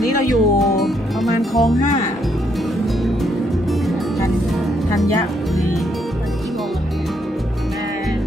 อนนี้เราอยู่ประมาณคลองห้าทันธัญบุรี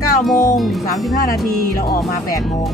เก้าโมงสามสิบห้านาทีเราออกมาแปดโมง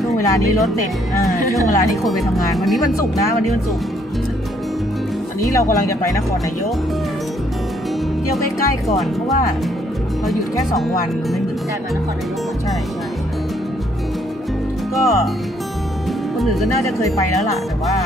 ช่วงเวลานี้รถติดอ่าช่วงเวลานี้คนไปทำงาน วันนี้วันศุกร์นะ วันนี้วันศุกร์วันนี้เรากำลังจะไปนครนายกเที่ยวใกล้ๆก่อน เพราะว่าเราหยุดแค่สองวันไม่เหมือนการมานครนายกใช่ใช่ก็ คนอื่นก็น่าจะเคยไปแล้วล่ะ แต่ว่า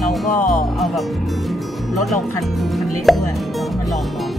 เราก็เอาแบบรถเราคันมันเล็กด้วยเราก็มาลองลอง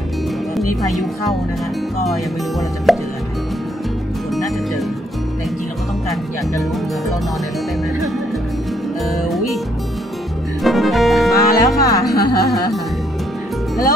วันนี้พายุเข้านะคะ ก็ยังไม่รู้ว่าเราจะไปเจออะไรฝนน่าจะเจอ แต่จริงๆเราก็ต้องการอยากจะรู้ว่าเรานอนในรถได้ไหมเอออุ้ยมาแล้วค่ะฮัลโหล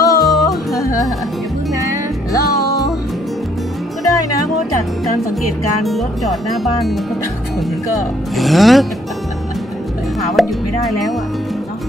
อย่าพึ่งนะฮัลโหลก็ได้นะเพ ราะว่าจากการสังเกตการณ์รถจอดหน้าบ้านมันก็ตากฝนมันก็หาวันหยุดไม่ได้แล้วอะเนาะ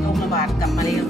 โรคระบาดกลับมาแล้ว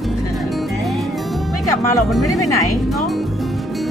ไม่กลับมาหรอกมันไม่ได้ไปไหนเนาะ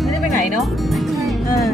ไม่ได้ไปไหนเนาะเออ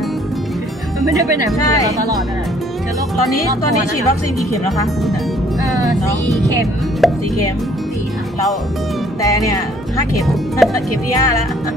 มันไม่ได้ไปไหนมันใช่อยู่กับเราตลอดอะเชื้อโรคตอนนี้รบตอนนี้วะฉีดวัคซีนกี่เข็มแล้วคะคุณน่ะเอ่อสี่เข็มสี่เข็มสี่ค่ะเราแต่เนี่ยห้าเข็มเข็มที่ห้าแล้ว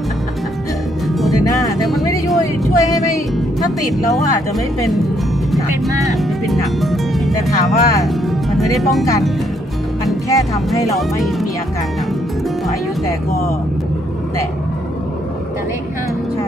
โม เดอร์นาแต่มันไม่ได้ช่วยช่วยให้ไม่ ถ้าติดเราอาจจะไม่เป็นหนักเป็นมากไม่เป็นหนัก แต่ถามว่ามันไม่ได้ป้องกัน มันแค่ทำให้เราไม่มีอาการหนักพออายุแต่ก็แต่แต่เลขห้าใช่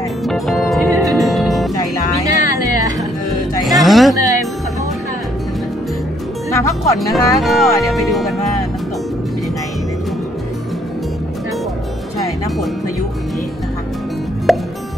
ใจร้ายไม่น่าเลยอะเออใจไม่ร้าน่ายเลยขอโทษค่ะมาพักผ่อนนะคะ ก็เดี๋ยวไปดูกันว่า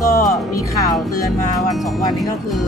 ก็มีข่าวเตือนมาวันสองวันนี้ก็คือ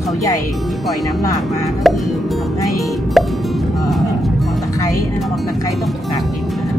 เขาใหญ่มีปล่อยน้ำหลากมาก็คือทำให้เอ่อวังตะไคร้นะคะวังตะไคร้ต้องประกาศปิดนะคะ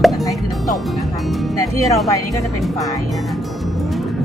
วังตะไคร้คือน้ำตกนะคะ แต่ที่เราไปนี่ก็จะเป็นฝายนะคะ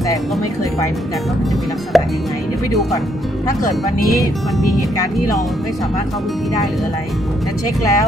แต่ก็ไม่เคยไปเหมือนกันว่ามันจะมีลักษณะยังไง เดี๋ยวไปดูก่อน ถ้าเกิดวันนี้มันมีเหตุการณ์ที่เราไม่สามารถเข้าพื้นที่ได้หรืออะไรแต่เช็คแล้ว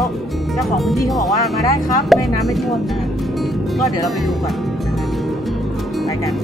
เจ้าของพื้นที่เขาบอกว่ามาได้ครับไม่น้ำไม่ท่วมนะก็เดี๋ยวเราไปดูก่อน กัน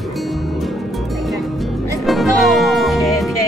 ไปกัน let's go เดพี่เด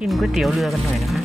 กินก๋วยเตี๋ยวเรือกันหน่อยนะคะ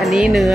อันนี้เนื้อ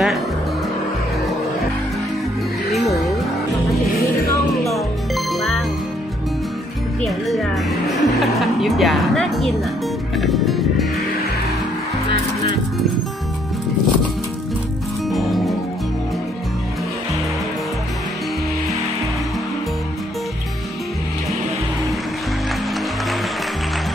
าน่า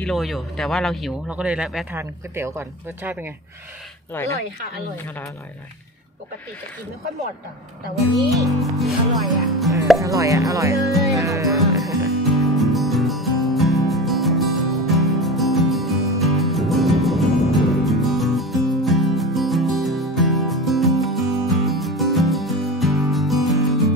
กิโลอยู่ แต่ว่าเราหิว เราก็เลยแวะทานก๋วยเตี๋ยวก่อนรสชาติเป็นไงอร่อยอนะร่อยค่ะ อร่อย อร่อยอร่อยอร่อยปกติจะกินไม่ค่อยหมดอะ แต่วันนี้อร่อยอะเอออร่อยอะอร่อยเลยอร่อยมากเออ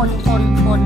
คนคนคน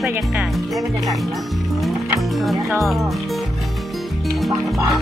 ได้บรรยากาศได้บรรยากาศนะชอบชอบ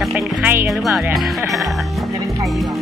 จะเป็นไข้กันหรือเปล่าเนี่ยจะเป็นไข้ดีกว่า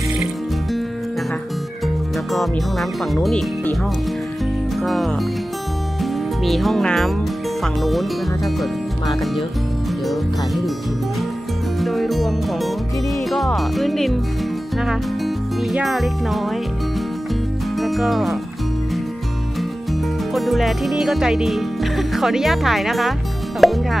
ขออนุญาตถ่ายนะคะ ขอบคุณค่ะ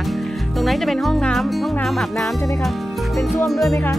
ตรงนั้นจะเป็นห้องน้ำ ห้องน้ำอาบน้ำใช่ไหมคะ เป็นส้วมด้วยไหมคะ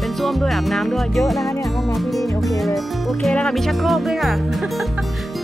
เป็นส้วมด้วยอาบน้ำด้วย เยอะนะคะเนี่ยห้องน้ำที่นี่โอเคเลย โอเคแล้วค่ะมีชักโครกด้วยค่ะ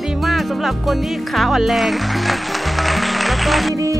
ดีมากสำหรับคนที่ขาอ่อนแรง แล้วก็ที่นี่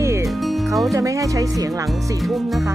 เขาจะไม่ให้ใช้เสียงหลังสี่ทุ่มนะคะ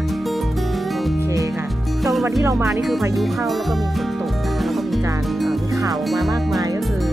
โอเคค่ะตอนวันที่เรามานี่คือพายุเข้าแล้วก็มีฝนตกนะคะแล้วก็มีการมีข่าวออกมามากมายก็คือ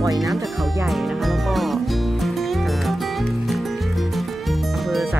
ปล่อยน้ำจากเขาใหญ่นะคะ แล้วก็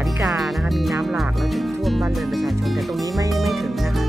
าริกานะคะมีน้ำหลากแล้วถึงท่วมบ้านเรือนประชาชน แต่ตรงนี้ไม่ไม่ถึงนะคะ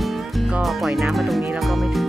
ก็ปล่อยน้ำมาตรงนี้แล้วก็ไม่ถึง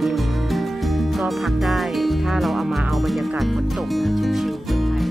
ก็พักได้ถ้าเราเอามาเอาบรรยากาศฝนตกนะชิวๆคนไทย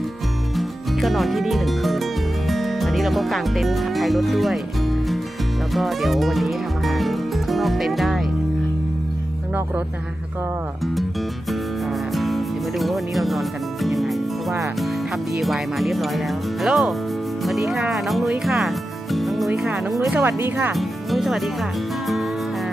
ก็นอนที่นี่หนึ่งคืนวันนี้เราก็กางเต็นท์ท้ายรถด้วย แล้วก็เดี๋ยววันนี้ทำอาหารข้างนอกเต็นท์ได้ข้างนอกรถนะคะแล้วก็เดี๋ยวมาดูว่าวันนี้เรานอนกันยังไง เพราะว่าทำ DIY มาเรียบร้อยแล้วฮัลโหล สวัสดีค่ะ น้องนุ้ยค่ะ น้องนุ้ยค่ะ น้องนุ้ยสวัสดีค่ะนุ้ยสวัสดีค่ะอ่า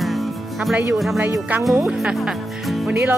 ทำอะไรอยู่ทำอะไรอยู่กลางมุ้ง วันนี้เรา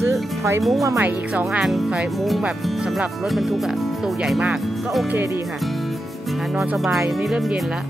ซื้อถอยมุ้งมาใหม่อีกสองอันถอยมุ้งแบบสำหรับรถบรรทุกอะตัวใหญ่มาก ก็โอเคดีค่ะ นอนสบายนี่เริ่มเย็นแล้ว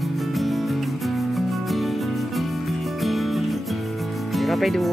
เดี๋ยวเราไปดู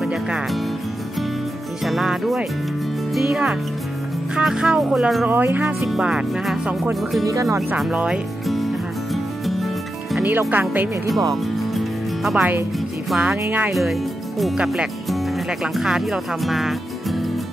บรรยากาศมีศาลาด้วย ดีค่ะ ค่าเข้าคนละร้อยห้าสิบบาทนะคะสองคนเมื่อคืนนี้ก็นอนสามร้อยนะคะ อันนี้เรากางเต็นท์อย่างที่บอกผ้าใบสีฟ้าง่าย ๆ เลยผูกกับแหลกแหลกหลังคาที่เราทำมา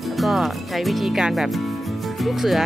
แล้วก็ใช้วิธีการแบบลูกเสือ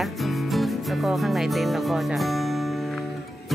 แล้วก็ข้างในเต็นท์เราก็จะ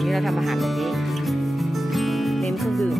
นี้เราทำอาหารแบบนี้ เน้นเครื่องดื่ม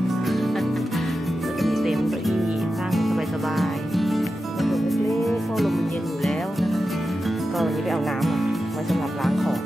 อาน้ำไว้สำหรับล้างของ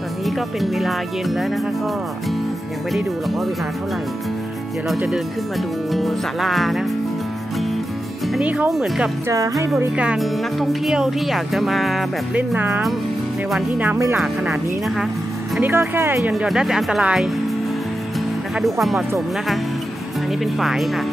ตอนนี้ก็เป็นเวลาเย็นแล้วนะคะ ก็ยังไม่ได้ดูหรอกว่าเวลาเท่าไหร่ เดี๋ยวเราจะเดินขึ้นมาดูศาลานะ อันนี้เขาเหมือนกับจะให้บริการนักท่องเที่ยวที่อยากจะมาแบบเล่นน้ำในวันที่น้ำไม่หลากขนาดนี้นะคะ อันนี้ก็แค่หย่อนยอนๆได้แต่อันตรายนะคะ ดูความเหมาะสมนะคะ อันนี้เป็นฝายค่ะ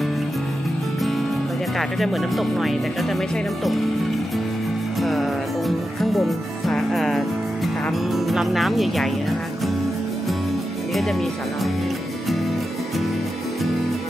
ากาศก็จะเหมือนน้ำตกหน่อย แต่ก็จะไม่ใช่น้ำตกตรงข้างบนตามลำน้ำใหญ่ ๆ นะคะ อันนี้ก็จะมีศาลา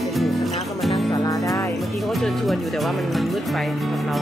จะอยู่คณะก็มานั่งศาลาได้ เมื่อกี้เขาก็เชิญชวนอยู่แต่ว่ามันมันมืดไปสำหรับเรา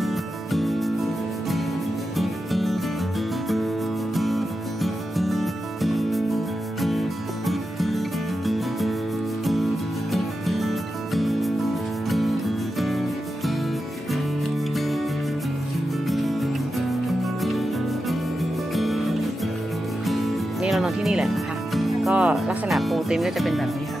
เต็นท์ก็จะเป็นแบบนี้ค่ะ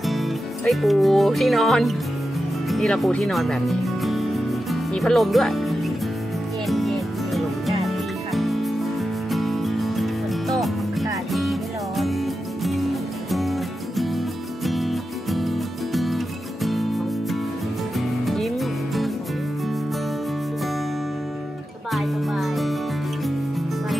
เอ้ยปูที่นอน นี่เราปูที่นอนแบบนี้ มีพัดลมด้วย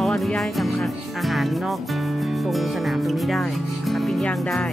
เขาอนุญาตให้ทำอาหารนอกตรงสนามตรงนี้ได้ทำปิ้งย่างได้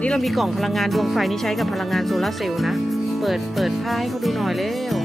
นี่เรามีกล่องพลังงานดวงไฟนี่ใช้กับพลังงานโซลาร์เซลล์นะ เปิดเปิดผ้าให้เขาดูหน่อยเร็ว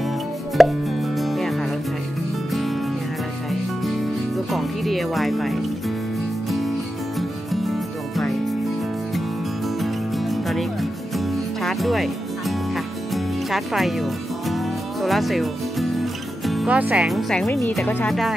เนี่ยค่ะเราใช้เนี่ยค่ะเราใช้ดูกล่องที่ DIY ไปดวงไฟ ตอนนี้ชาร์จด้วยค่ะ ชาร์จไฟอยู่โซลาร์เซลล์ ก็แสงแสงไม่มีแต่ก็ชาร์จได้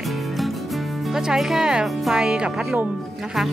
ก็ใช้แค่ไฟกับพัดลมนะคะ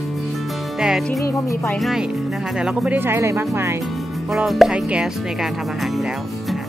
แต่ที่นี่เขามีไฟให้นะคะ แต่เราก็ไม่ได้ใช้อะไรมากมาย เพราะเราใช้แก๊สในการทำอาหารอยู่แล้วนะคะ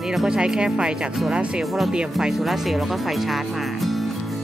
นี่เราก็ใช้แค่ไฟจากโซลาร์เซลล์เพราะเราเตรียมไฟโซลาร์เซลล์แล้วก็ไฟชาร์จมา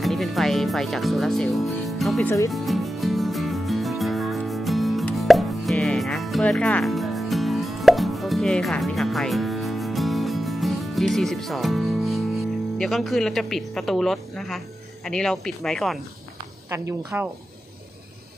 อันนี้เป็นไฟไฟจากโซลาร์เซลล์ต้องปิดสวิตช์โอเคนะเปิดค่ะโอเคค่ะนี่ค่ะไฟ DC 12 ดี๋ยวกลางคืนเราจะปิดประตูรถนะคะ อันนี้เราปิดไว้ก่อน กันยุงเข้า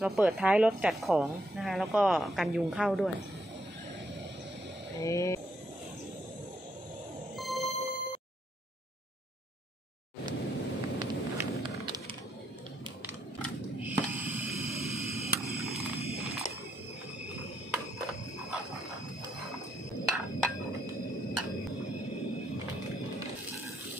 เราเปิดท้ายรถจัดของนะคะ แล้วก็กันยุงเข้าด้วยนี่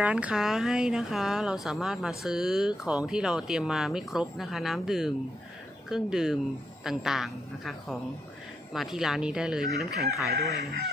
ร้านค้าให้นะคะเราสามารถมาซื้อของที่เราเตรียมมาไม่ครบนะคะ น้ำดื่มเครื่องดื่มต่างๆนะคะ ของมาที่ร้านนี้ได้เลยมีน้ำแข็งขายด้วยนะ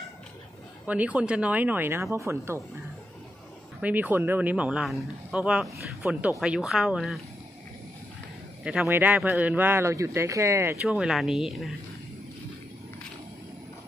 วันนี้คนจะน้อยหน่อยนะคะเพราะฝนตกนะไม่มีคนด้วยวันนี้เหมาลาน เพราะว่าฝนตกพายุเข้านะแต่ทำไงได้เผอิญว่าเราหยุดได้แค่ช่วงเวลานี้นะ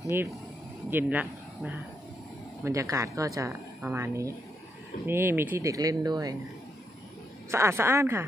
นี่เย็นละนะคะบรรยากาศก็จะประมาณนี้ นี่มีที่เด็กเล่นด้วย สะอาดสะอ้านค่ะ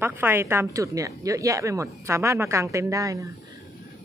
ปลั๊กไฟตามจุดเนี่ย เยอะแยะไปหมด สามารถมากางเต็นท์ได้นะ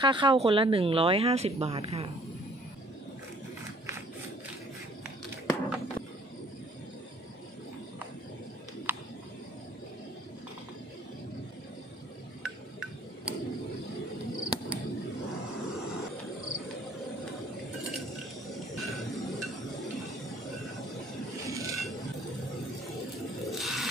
ค่าเข้าคนละหนึ่งร้อยห้าสิบบาทค่ะ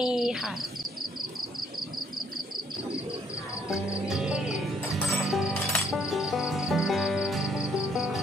ดีค่ะ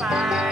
บาย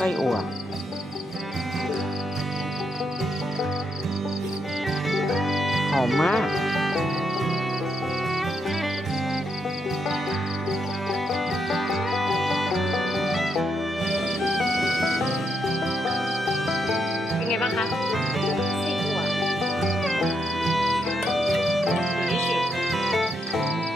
ไส้อั่วหอมมาก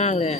มากเลย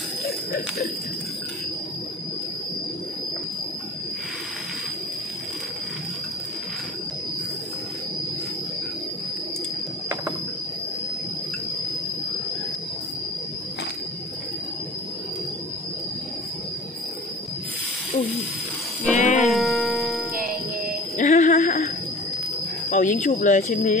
งฉุบเลยชิ้นนี้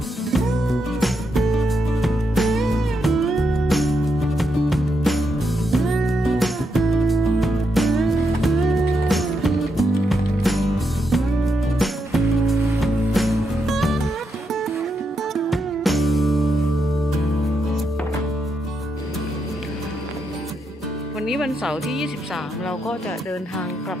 เสาร์ที่ 23 เราก็จะเดินทางกลับ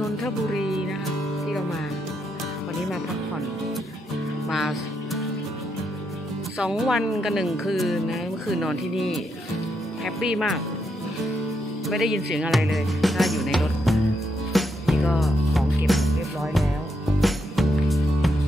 นนทบุรีนะคะที่เรามา วันนี้มาพักผ่อนมาสองวันกับหนึ่งคืนนะเมื่อคืนนอนที่นี่แฮปปี้มาก ไม่ได้ยินเสียงอะไรเลย ถ้าอยู่ในรถ นี่ก็ของเก็บเรียบร้อยแล้ว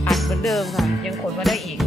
อัดเหมือนเดิมค่ะ ยังขนมาได้อีก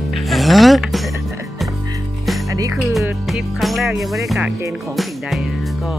อันนี้คือทริปครั้งแรกยังไม่ได้กะเกณฑ์ของสิ่งใดนะก็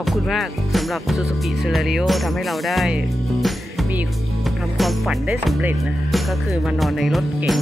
ขอบคุณมากสำหรับ Suzuki c e l a r i o ทำให้เราได้มีทำความฝันได้สำเร็จนะ ก็คือมานอนในรถเก๋ง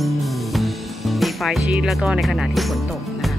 มีไฟชีตแล้วก็ในขณะที่ฝนตกนะคะ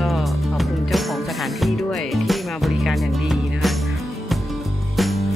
ก็ขอบคุณเจ้าของสถานที่ด้วยที่มาบริการอย่างดีนะคะ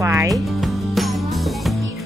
ฝาย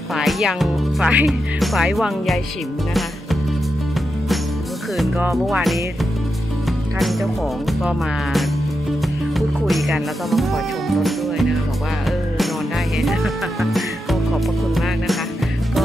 ฝายยังฝายฝายวังยายฉิมนะคะเมื่อคืนก็เมื่อวานนี้ท่านเจ้าของก็มา ยกันแล้วก็มาขอชมรถด้วยนะบอกว่าเออนอนได้แฮะก็ขอบพระคุณมากนะคะ ก็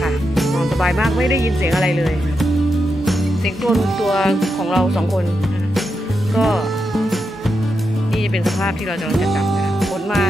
ค่ะนอนสบายมากไม่ได้ยินเสียงอะไรเลย เสียงตัวตัวของเราสองคนก็นี่จะเป็นสภาพที่เราจะจะกลับนะคะขนมา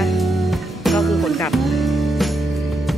ก็คือขนกลับ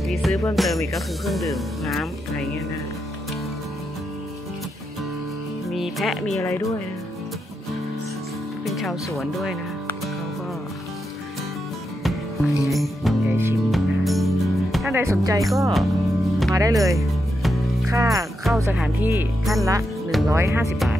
มีซื้อเพิ่มเติมอีกก็คือเครื่องดื่มน้ำอะไรเงี้ยนะ มีแพะมีอะไรด้วยนะ ชาวสวนด้วยนะเขาก็วางใจชิมนะถ้านใดสนใจก็มาได้เลย ค่าเข้าสถานที่ท่านละ 150 บาท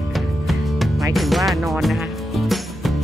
หมายถึงว่านอนนะคะ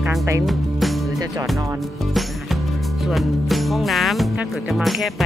กลางเต็นท์หรือจะจอดนอนนะคะส่วนห้องน้ำถ้าเกิดจะมาแค่ไป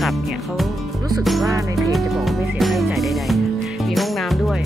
กลับเนี่ยเขารู้สึกว่าในเพจจะบอกว่าไม่เสียค่าใช้จ่ายใดๆค่ะมีห้องน้ำด้วย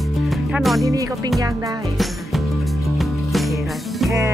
ถ้านอนที่นี่ก็ปิ้งย่างได้นะคะ แค่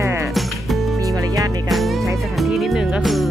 มีมารยาทในการใช้สถานที่นิดนึงก็คือ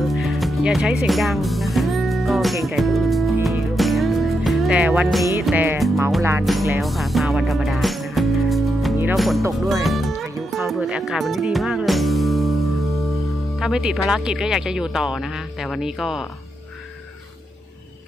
อย่าใช้เสียงดังนะคะ ก็เกรงใจผู้อื่นที่ร่วมงานด้วยแต่วันนี้แต่เหมาลานอีกแล้วค่ะ มาวันธรรมดานะคะวันนี้แล้วฝนตกด้วยพายุเข้าด้วยอากาศวันนี้ดีมากเลย ถ้าไม่ติดภารกิจก็อยากจะอยู่ต่อนะคะ แต่วันนี้ก็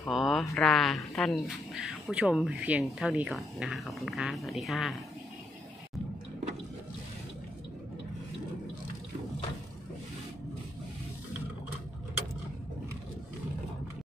ขอลาท่านผู้ชมเพียงเท่านี้ก่อนนะคะ ขอบคุณค่ะ สวัสดีค่ะ